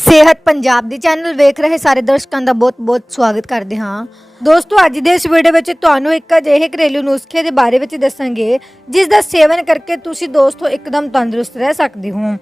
ਸਿਹਤ ਪੰਜਾਬ ਦੀ ਚੈਨਲ ਵੇਖ ਰਹੇ ਸਾਰੇ ਦਰਸ਼ਕਾਂ ਦਾ ਬਹੁਤ-ਬਹੁਤ ਸਵਾਗਤ ਕਰਦੇ ਹਾਂ। ਦੋਸਤੋ, ਅੱਜ ਦੇ ਇਸ ਵੀਡੀਓ ਵਿੱਚ ਤੁਹਾਨੂੰ ਇੱਕ ਅਜਿਹੇ ਘਰੇਲੂ ਨੁਸਖੇ ਦੇ ਬਾਰੇ ਵਿੱਚ ਦੱਸਾਂਗੇ, ਜਿਸ ਦਾ ਸੇਵਨ ਕਰਕੇ ਤੁਸੀਂ ਦੋਸਤੋ ਇੱਕਦਮ ਤੰਦਰੁਸਤ ਰਹਿ ਸਕਦੇ ਹੋ।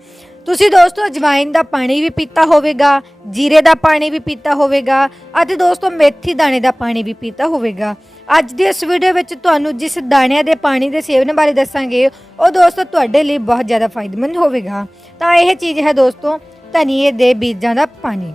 ਤੁਸੀਂ ਦੋਸਤੋ, ਅਜਵਾਇਨ ਦਾ ਪਾਣੀ ਵੀ ਪੀਤਾ ਹੋਵੇਗਾ, ਜੀਰੇ ਦਾ ਪਾਣੀ ਵੀ ਪੀਤਾ ਹੋਵੇਗਾ ਅਤੇ ਦੋਸਤੋ, ਮੇਥੀ ਦਾਣੇ ਦਾ ਪਾਣੀ ਵੀ ਪੀਤਾ ਹੋਵੇਗਾ। ਅੱਜ ਦੀ ਇਸ ਵੀਡੀਓ ਵਿੱਚ ਤੁਹਾਨੂੰ ਜਿਸ ਦਾਣਿਆਂ ਦੇ ਪਾਣੀ ਦੇ ਸੇਵਨ ਬਾਰੇ ਦੱਸਾਂਗੇ, ਉਹ ਦੋਸਤੋ ਤੁਹਾਡੇ ਲਈ ਬਹੁਤ ਜ਼ਿਆਦਾ ਫਾਇਦੇਮੰਦ ਹੋਵੇਗਾ। ਤਾਂ ਇਹ ਚੀਜ਼ ਹੈ ਦੋਸਤੋ ਧਨੀਏ ਦੇ ਬੀਜਾਂ ਦਾ ਪਾਣੀ।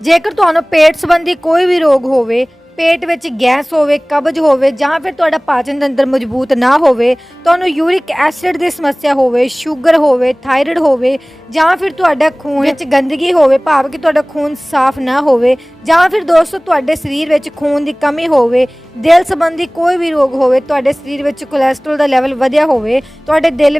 ਜੇਕਰ ਤੁਹਾਨੂੰ ਪੇਟ ਸੰਬੰਧੀ ਕੋਈ ਵੀ ਰੋਗ ਹੋਵੇ ਪੇਟ ਵਿੱਚ ਗੈਸ ਹੋਵੇ, ਕਬਜ਼ ਹੋਵੇ ਜਾਂ ਫਿਰ ਤੁਹਾਡਾ ਪਾਚਨ ਤੰਤਰ ਮਜ਼ਬੂਤ ਨਾ ਹੋਵੇ, ਤੁਹਾਨੂੰ ਯੂਰਿਕ ਐਸਿਡ ਦੀ ਸਮੱਸਿਆ ਹੋਵੇ, ਸ਼ੂਗਰ ਹੋਵੇ, ਥਾਇਰਾਇਡ ਹੋਵੇ ਜਾਂ ਫਿਰ ਤੁਹਾਡਾ ਖੂਨ ਵਿੱਚ ਗੰਦਗੀ ਹੋਵੇ, ਭਾਵ ਕਿ ਤੁਹਾਡਾ ਖੂਨ ਸਾਫ਼ ਨਾ ਹੋਵੇ ਜਾਂ ਫਿਰ ਦੋਸਤੋ ਤੁਹਾਡੇ ਸਰੀਰ ਵਿੱਚ ਖੂਨ ਦੀ ਕਮੀ ਹੋਵੇ, ਦਿਲ ਸੰਬੰਧੀ ਕੋਈ ਵੀ ਰੋਗ ਹੋਵੇ, ਤੁਹਾਡੇ ਸਰੀਰ ਵਿੱਚ ਕੋਲੇਸਟ੍ਰੋਲ ਦਾ ਲੈਵਲ ਵਧਿਆ ਹੋਵੇ, ਤੁਹਾਡੇ ਦਿਲ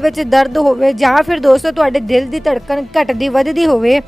ਵਿੱਚ ਦਰਦ ਹੋਵੇ ਜਾਂ ਫਿਰ ਦੋਸਤੋ ਤੁਹਾਡੇ ਦਿਲ ਦੀ ਧੜਕਣ ਘਟਦੀ, ਵੱਧਦੀ ਹੋਵੇ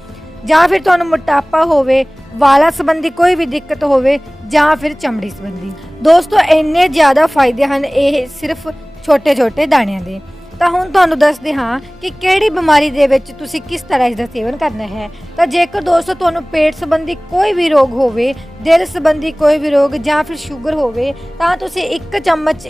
ਜਾਂ ਫਿਰ ਤੁਹਾਨੂੰ ਮੋਟਾਪਾ ਹੋਵੇ, ਵਾਲਾਂ ਸੰਬੰਧੀ ਕੋਈ ਵੀ ਦਿੱਕਤ ਹੋਵੇ, ਜਾਂ ਫਿਰ ਚਮੜੀ ਸੰਬੰਧੀ। ਦੋਸਤੋ, ਇੰਨੇ ਜ਼ਿਆਦਾ ਫਾਇਦੇ ਹਨ ਇਹ ਸਿਰਫ ਛੋਟੇ-ਛੋਟੇ ਦਾਣਿਆਂ ਦੇ। ਤਾਂ ਹੁਣ ਤੁਹਾਨੂੰ ਦੱਸਦੇ ਹਾਂ ਕਿ ਕਿਹੜੀ ਬਿਮਾਰੀ ਦੇ ਵਿੱਚ ਤੁਸੀਂ ਕਿਸ ਤਰ੍ਹਾਂ ਇਸ ਦਾ ਸੇਵਨ ਕਰਨਾ ਹੈ। ਤਾਂ ਜੇਕਰ ਦੋਸਤੋ ਤੁਹਾਨੂੰ ਪੇਟ ਸੰਬੰਧੀ ਕੋਈ ਵੀ ਰੋਗ ਹੋਵੇ, ਦਿਲ ਸੰਬੰਧੀ ਕੋਈ ਵੀ ਰੋਗ ਜਾਂ ਫਿਰ ਸ਼ੂਗਰ ਹੋਵੇ, ਤਾਂ ਤੁਸੀਂ ਇੱਕ ਚਮਚ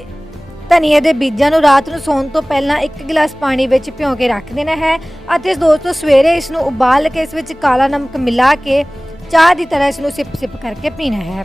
ਧਨੀਏ ਦੇ ਬੀਜਾਂ ਨੂੰ ਰਾਤ ਨੂੰ ਸੌਣ ਤੋਂ ਪਹਿਲਾਂ 1 ਗਿਲਾਸ ਪਾਣੀ ਵਿੱਚ ਭਿਓ ਕੇ ਰੱਖ ਦੇਣਾ ਹੈ ਅਤੇ ਦੋਸਤੋ ਸਵੇਰੇ ਇਸ ਨੂੰ ਉਬਾਲ ਕੇ ਇਸ ਵਿੱਚ ਕਾਲਾ ਨਮਕ ਮਿਲਾ ਕੇ ਚਾਹ ਦੀ ਤਰ੍ਹਾਂ ਇਸ ਨੂੰ ਸਿਪ ਸਿਪ ਕਰਕੇ ਪੀਣਾ ਹੈ।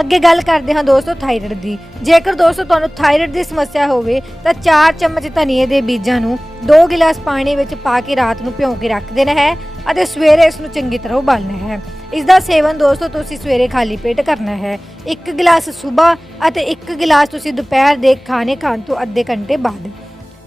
ਅੱਗੇ ਗੱਲ ਕਰਦੇ ਹਾਂ ਦੋਸਤੋ ਥਾਇਰਾਇਡ ਦੀ। ਜੇਕਰ ਦੋਸਤੋ ਤੁਹਾਨੂੰ ਥਾਇਰਾਇਡ ਦੀ ਸਮੱਸਿਆ ਹੋਵੇ ਤਾਂ 4 ਚਮਚ ਧਨੀਏ ਦੇ ਬੀਜਾਂ ਨੂੰ 2 ਗਿਲਾਸ ਪਾਣੀ ਵਿੱਚ ਪਾ ਕੇ ਰਾਤ ਨੂੰ ਭਿਓ ਕੇ ਰੱਖ ਦੇਣਾ ਹੈ ਅਤੇ ਸਵੇਰੇ ਇਸ ਨੂੰ ਚੰਗੀ ਤਰ੍ਹਾਂ ਉਬਾਲਣਾ ਹੈ। ਇਸ ਦਾ ਸੇਵਨ ਦੋਸਤੋ ਤੁਸੀਂ ਸਵੇਰੇ ਖਾਲੀ ਪੇਟ ਕਰਨਾ ਹੈ। ਇੱਕ ਗਿਲਾਸ ਸਵੇਰ ਅਤੇ ਇੱਕ ਗਿਲਾਸ ਤੁਸੀਂ ਦੁਪਹਿਰ ਦੇ ਖਾਣੇ ਖਾਣ ਤੋਂ ਅੱਧੇ ਘੰਟੇ ਬਾਅਦ।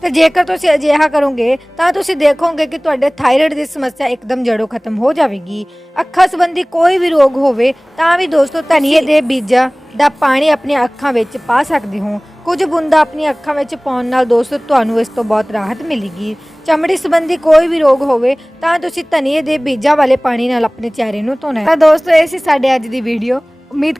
ਤੇ ਜੇਕਰ ਤੁਸੀਂ ਅਜਿਹਾ ਕਰੋਗੇ ਤਾਂ ਤੁਸੀਂ ਦੇਖੋਗੇ ਕਿ ਤੁਹਾਡੇ ਥਾਇਰਾਇਡ ਦੀ ਸਮੱਸਿਆ ਇੱਕਦਮ ਜੜੋਂ ਖਤਮ ਹੋ ਜਾਵੇਗੀ। ਅੱਖਾਂ ਸੰਬੰਧੀ ਕੋਈ ਵੀ ਰੋਗ ਹੋਵੇ ਤਾਂ ਵੀ ਦੋਸਤੋ ਧਨੀਏ ਦੇ ਬੀਜਾਂ ਦਾ ਪਾਣੀ ਆਪਣੀਆਂ ਅੱਖਾਂ ਵਿੱਚ ਪਾ ਸਕਦੇ ਹੋ। ਕੁਝ ਬੂੰਦਾਂ ਆਪਣੀਆਂ ਅੱਖਾਂ ਵਿੱਚ ਪਾਉਣ ਨਾਲ ਦੋਸਤੋ, ਤੁਹਾਨੂੰ ਇਸ ਤੋਂ ਬਹੁਤ ਰਾਹਤ ਮਿਲੇਗੀ। ਚਮੜੀ ਸੰਬੰਧੀ ਕੋਈ ਵੀ ਰੋਗ ਹੋਵੇ, ਤਾਂ ਤੁਸੀਂ ਧਨੀਏ ਦੇ ਬੀਜਾਂ ਵਾਲੇ ਪਾਣੀ ਨਾਲ ਆਪਣੇ ਚਿਹਰੇ ਨੂੰ ਧੋਣਾ ਹੈ। ਤਾਂ ਦੋਸਤੋ, ਇਹ ਸੀ ਸਾਡੇ ਅੱਜ ਦੀ ਵੀਡੀਓ। ਉਮੀਦ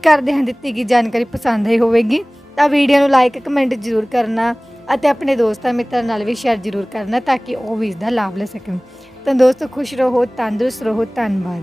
ਕਰਦੇ ਹਾਂ ਦਿੱਤੀ ਗਈ ਜਾਣਕਾਰੀ ਪਸੰਦ ਆਈ ਹੋਵੇਗੀ। ਤਾਂ ਵੀਡੀਓ ਨੂੰ ਲਾਈਕ ਕਮੈਂਟ ਜ਼ਰੂਰ ਕਰਨਾ ਅਤੇ ਆਪਣੇ ਦੋਸਤਾਂ ਮਿੱਤਰਾਂ ਨਾਲ ਵੀ ਸ਼ੇਅਰ ਜ਼ਰੂਰ ਕਰਨਾ ਤਾਂ ਕਿ ਉਹ ਵੀ ਇਸ ਦਾ ਲਾਭ ਲੈ ਸਕਣ। ਤਾਂ ਦੋਸਤੋ, ਖੁਸ਼ ਰਹੋ, ਤੰਦਰੁਸਤ ਰਹੋ, ਧੰਨਵਾਦ।